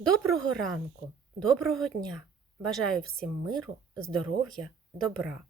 Доброго ранку, доброго дня! Бажаю всім миру, здоров'я, добра.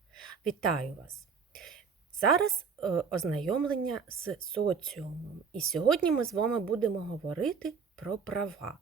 Вітаю вас! Зараз е, ознайомлення з соціумом. І сьогодні ми з вами будемо говорити про права.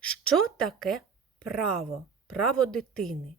Що таке право, право дитини?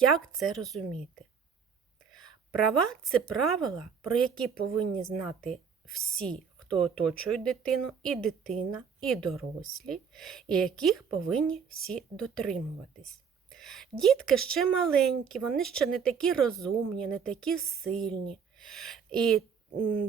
Як це розуміти? Права це правила, про які повинні знати всі, хто оточує дитину, і дитина, і дорослі, і яких повинні всі дотримуватись. Дітки ще маленькі, вони ще не такі розумні, не такі сильні, і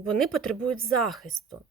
вони потребують захисту.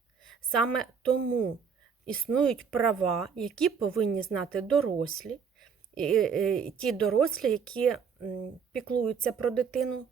Саме тому існують права, які повинні знати дорослі, е, ті дорослі, які піклуються про дитину,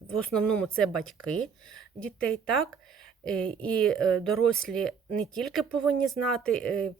в основному це батьки дітей, так? Е, І е, дорослі не тільки повинні знати е,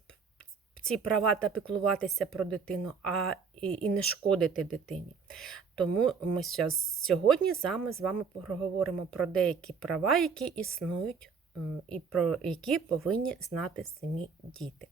ці права та піклуватися про дитину, а і, не шкодити дитині. Тому ми сьогодні з вами поговоримо про деякі права, які існують, і про які повинні знати самі діти.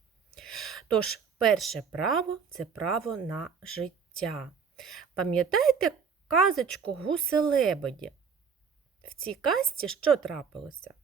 Тож, перше право це право на життя. Пам'ятаєте казочку гуси-лебеді? В цій казці що трапилося?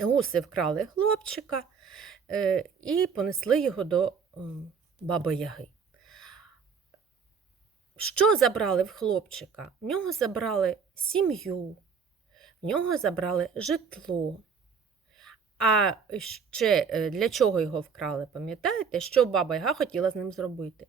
Гуси вкрали хлопчика е, і понесли його до баби Яги. Що забрали в хлопчика? В нього забрали сім'ю, в нього забрали житло. А ще е, для чого його вкрали, пам'ятаєте, що баба Яга хотіла з ним зробити?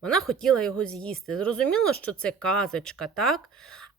Вона хотіла його з'їсти. Зрозуміло, що це казочка, так?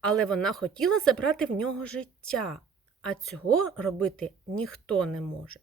Але вона хотіла забрати в нього життя, а цього робити ніхто не може.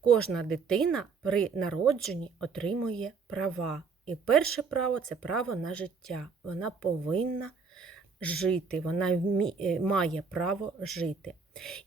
Кожна дитина при народженні отримує права. І перше право це право на життя. Вона повинна жити, вона е, має право жити.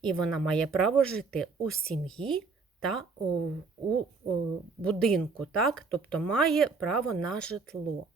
І вона має право жити у сім'ї та у, у, у будинку, так? тобто має право на житло.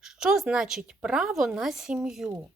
Що значить право на сім'ю?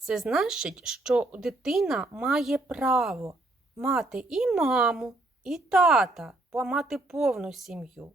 Це значить, що дитина має право мати і маму, і тата, мати повну сім'ю.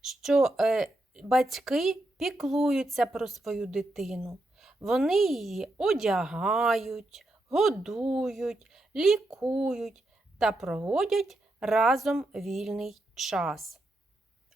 Що е, батьки піклуються про свою дитину. Вони її одягають, годують, лікують та проводять разом вільний час.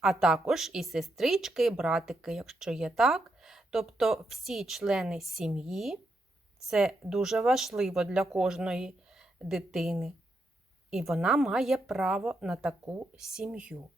А також і сестрички, і братики, якщо є так. Тобто всі члени сім'ї це дуже важливо для кожної дитини. І вона має право на таку сім'ю.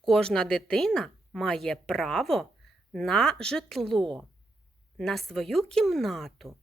Кожна дитина має право на житло, на свою кімнату.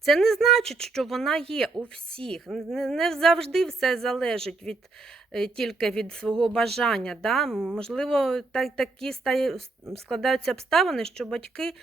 Це не значить, що вона є у всіх. Не завжди все залежить від, е, тільки від свого бажання. Да? Можливо, так, такі складаються обставини, що батьки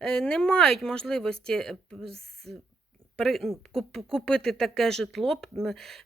не мають можливості е, при- купити таке житло,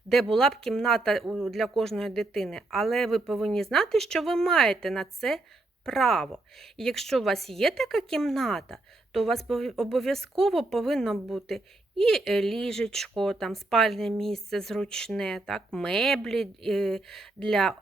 де була б кімната для кожної дитини. Але ви повинні знати, що ви маєте на це право. Якщо у вас є така кімната, то у вас обов'язково повинна бути і е, ліжечко, там, спальне місце зручне, так, меблі е, для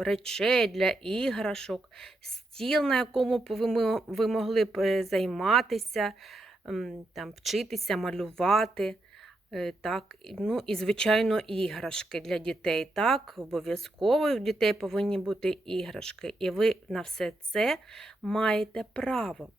речей, для іграшок, стіл, на якому ви, могли б е, займатися, там, вчитися, малювати. Так, ну і, звичайно, іграшки для дітей. Так, обов'язково у дітей повинні бути іграшки, і ви на все це маєте право.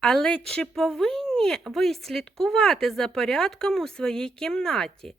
Але чи повинні ви слідкувати за порядком у своїй кімнаті?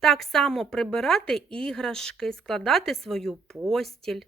Так само прибирати іграшки, складати свою постіль.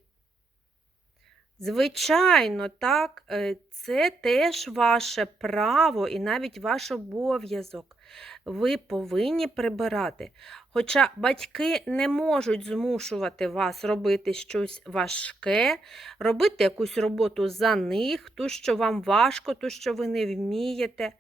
Звичайно, так, е, це теж ваше право і навіть ваш обов'язок. Ви повинні прибирати. Хоча батьки не можуть змушувати вас робити щось важке, робити якусь роботу за них, ту, що вам важко, ту, що ви не вмієте.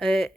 Е,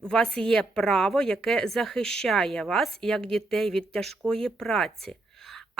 У вас є право, яке захищає вас, як дітей, від тяжкої праці.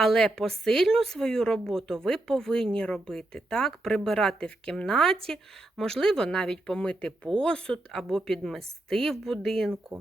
Але посильну свою роботу ви повинні робити, так? прибирати в кімнаті, можливо, навіть помити посуд або підмести в будинку.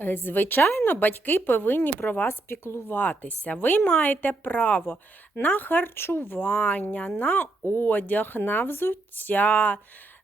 Е, Звичайно, батьки повинні про вас піклуватися. Ви маєте право на харчування, на одяг, на взуття,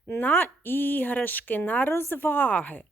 на іграшки, на розваги.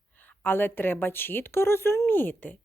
Але треба чітко розуміти,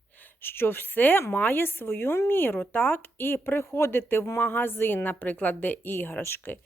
що все має свою міру, так? І приходити в магазин, наприклад, де іграшки,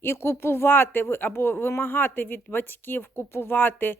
і купувати або вимагати від батьків купувати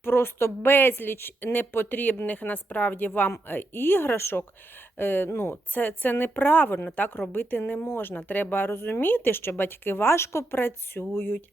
просто безліч непотрібних насправді вам е, іграшок. е, Ну, це, це неправильно, так робити не можна. Треба розуміти, що батьки важко працюють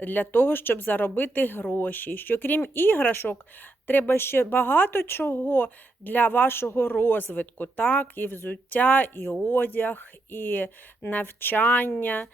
для того, щоб заробити гроші. Що крім іграшок, треба ще багато чого для вашого розвитку, так? І взуття, і одяг, і навчання.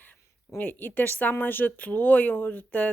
І те ж саме житло, його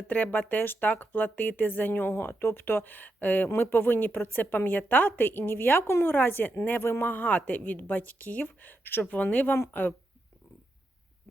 треба теж так платити за нього. Тобто е, ми повинні про це пам'ятати і ні в якому разі не вимагати від батьків, щоб вони вам е,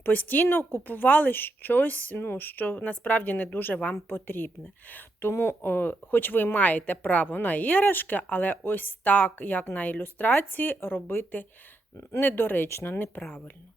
постійно купували щось, ну, що насправді не дуже вам потрібне. Тому, о, хоч ви маєте право на іграшки, але ось так, як на ілюстрації, робити недоречно, неправильно.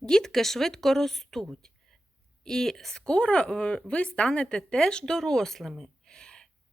Дітки швидко ростуть, і скоро е, ви станете теж дорослими.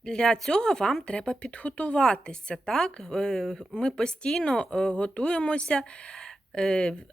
Для цього вам треба підготуватися. Так? Е, Ми постійно е, готуємося,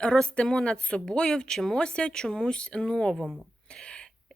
ростемо над собою, вчимося чомусь новому.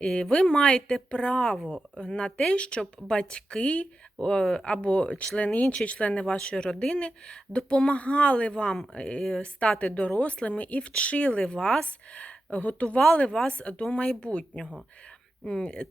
Ви маєте право на те, щоб батьки е, або члени, інші члени вашої родини допомагали вам е, стати дорослими і вчили вас, готували вас до майбутнього.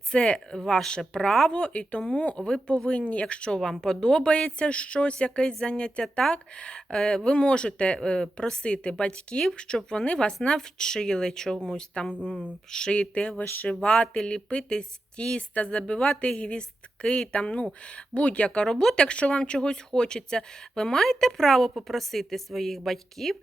Це ваше право, і тому ви повинні, якщо вам подобається щось, якесь заняття, так, е, ви можете е, просити батьків, щоб вони вас навчили чомусь там шити, вишивати, ліпити з тіста, забивати гвістки, там, ну, будь-яка робота, якщо вам чогось хочеться, ви маєте право попросити своїх батьків,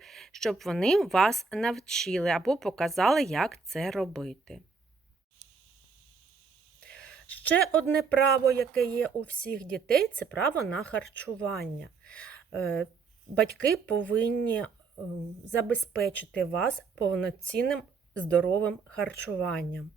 щоб вони вас навчили або показали, як це робити. Ще одне право, яке є у всіх дітей, це право на харчування. Е, Батьки повинні ем, забезпечити вас повноцінним здоровим харчуванням.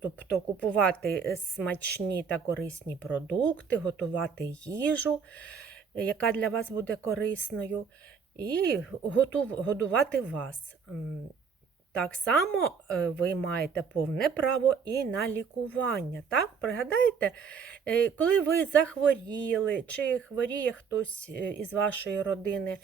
Тобто купувати е, смачні та корисні продукти, готувати їжу, е, яка для вас буде корисною, і готув- годувати вас. Так само е, ви маєте повне право і на лікування. Так? Пригадайте, е, коли ви захворіли, чи хворіє хтось е, із вашої родини,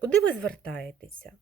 куди ви звертаєтеся?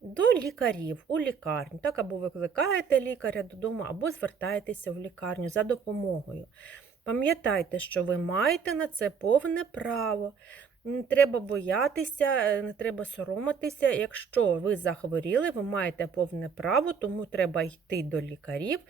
До лікарів, у лікарню. Так, або викликаєте лікаря додому, або звертаєтеся в лікарню за допомогою. Пам'ятайте, що ви маєте на це повне право. Не треба боятися, е, не треба соромитися. Якщо ви захворіли, ви маєте повне право, тому треба йти до лікарів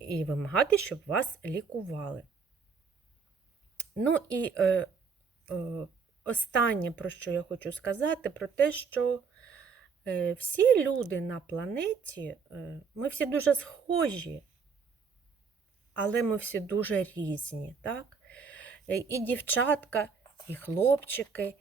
і вимагати, щоб вас лікували. Ну і е, е, останнє, про що я хочу сказати, про те, що е, всі люди на планеті, е, ми всі дуже схожі, але ми всі дуже різні. так? Е, І дівчатка, і хлопчики,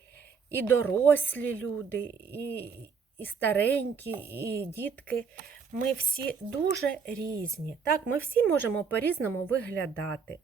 і дорослі люди, і, і старенькі, і дітки. Ми всі дуже різні. Так, ми всі можемо по-різному виглядати.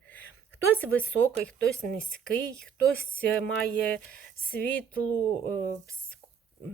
Хтось високий, хтось низький, хтось е, має світлу е,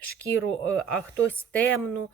шкіру, е, а хтось темну,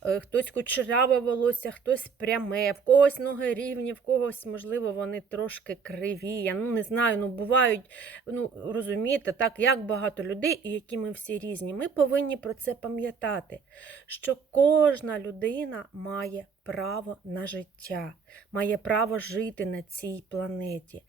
хтось кучеряве волосся, хтось пряме, в когось ноги рівні, в когось, можливо, вони трошки криві. Я ну, не знаю, ну бувають, ну розумієте, так, як багато людей, і які ми всі різні. Ми повинні про це пам'ятати, що кожна людина має право на життя, має право жити на цій планеті.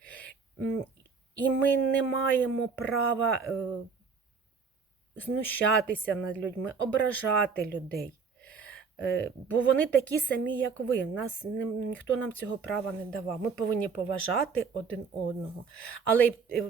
І ми не маємо права е, знущатися над людьми, ображати людей. Е, Бо вони такі самі, як ви. Нас ніхто нам цього права не давав. Ми повинні поважати один одного. Але е,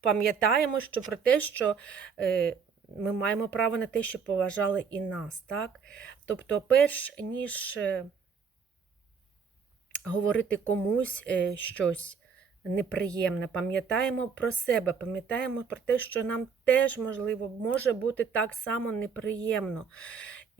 пам'ятаємо, що про те, що е, ми маємо право на те, щоб поважали і нас. Так? Тобто, перш ніж говорити комусь щось, неприємне, пам'ятаємо про себе, пам'ятаємо про те, що нам теж, можливо, може бути так само неприємно.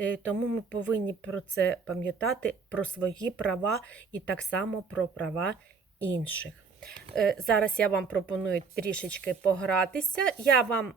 Е, Тому ми повинні про це пам'ятати, про свої права і так само про права інших. Е, Зараз я вам пропоную трішечки погратися. Я вам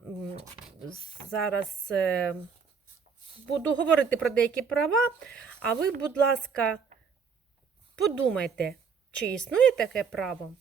зараз е, буду говорити про деякі права, а ви, будь ласка, подумайте, чи існує таке право,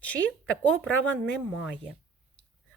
чи такого права немає.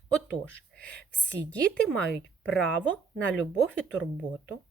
Отож, всі діти мають право на любов і турботу.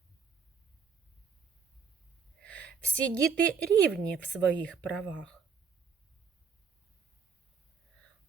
Всі діти рівні в своїх правах.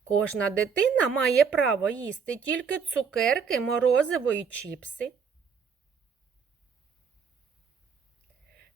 Кожна дитина має право їсти тільки цукерки, морозиво і чіпси.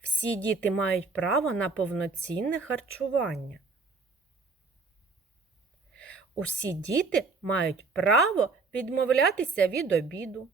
Всі діти мають право на повноцінне харчування. Усі діти мають право відмовлятися від обіду.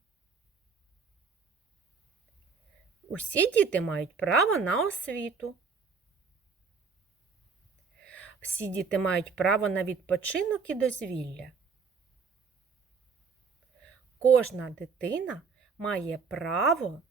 Усі діти мають право на освіту. Всі діти мають право на відпочинок і дозвілля. Кожна дитина має право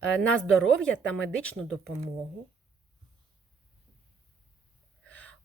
е, на здоров'я та медичну допомогу.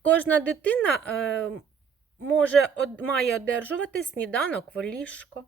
Кожна дитина е, може, од, має одержувати сніданок в ліжко.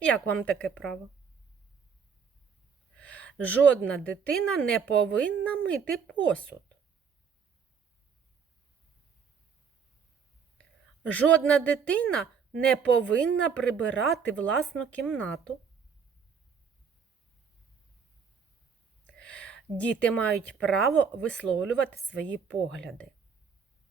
Як вам таке право? Жодна дитина не повинна мити посуд. Жодна дитина не повинна прибирати власну кімнату. Діти мають право висловлювати свої погляди.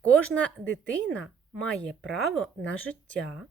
Кожна дитина має право на життя.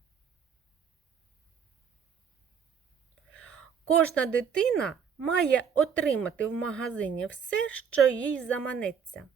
Кожна дитина має отримати в магазині все, що їй заманеться.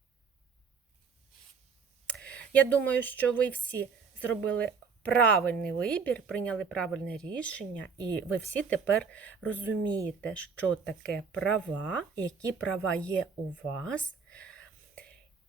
Я думаю, що ви всі зробили правильний вибір, прийняли правильне рішення, і ви всі тепер розумієте, що таке права, які права є у вас,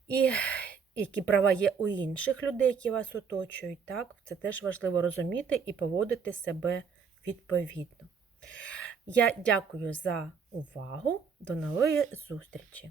і які права є у інших людей, які вас оточують. Так? Це теж важливо розуміти і поводити себе відповідно. Я дякую за увагу. До нової зустрічі!